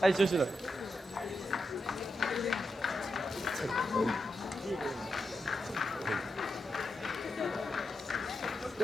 はいや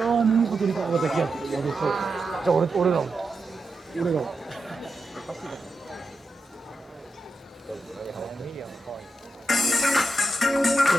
ー、飲むことにかまたきやって。やるそう。じゃあ俺、俺らも。俺らも。こ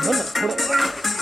れなんだこれ。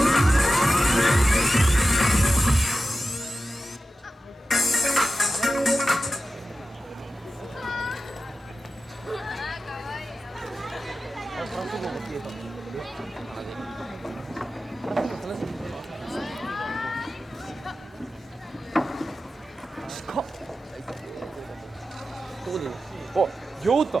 あ、酔った。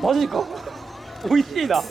マジか？美味しいな。